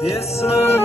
Pěsma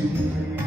Jesus.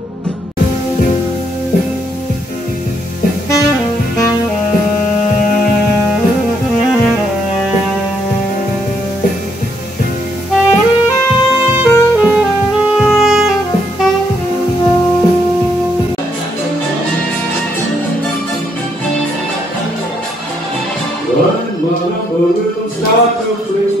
Rhythm start to play,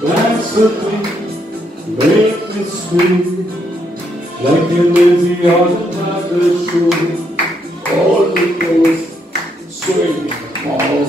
dance with me, make me swing, like a lazy automatic shoe. All the toes swing all,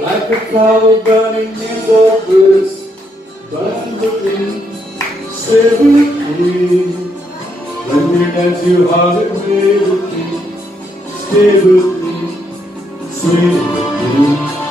like a flower burning in the breeze. Burn with me, stay with me. When we dance, you it with me, stay with me. Sweet you, how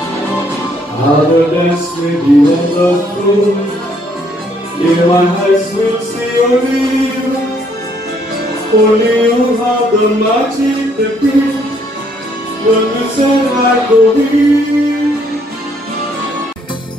the dance may be on the floor. Yeah, my eyes will see only you. Only you have the magic that gives. When you said I go in.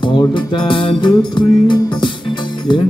Older than the trees, the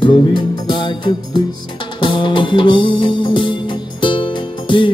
blowing like a breeze on the road. Me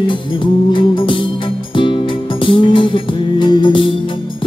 to the place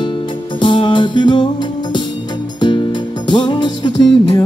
I belong. West Virginia,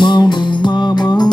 Mountain Mama,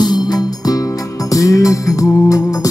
take me home,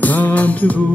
country road.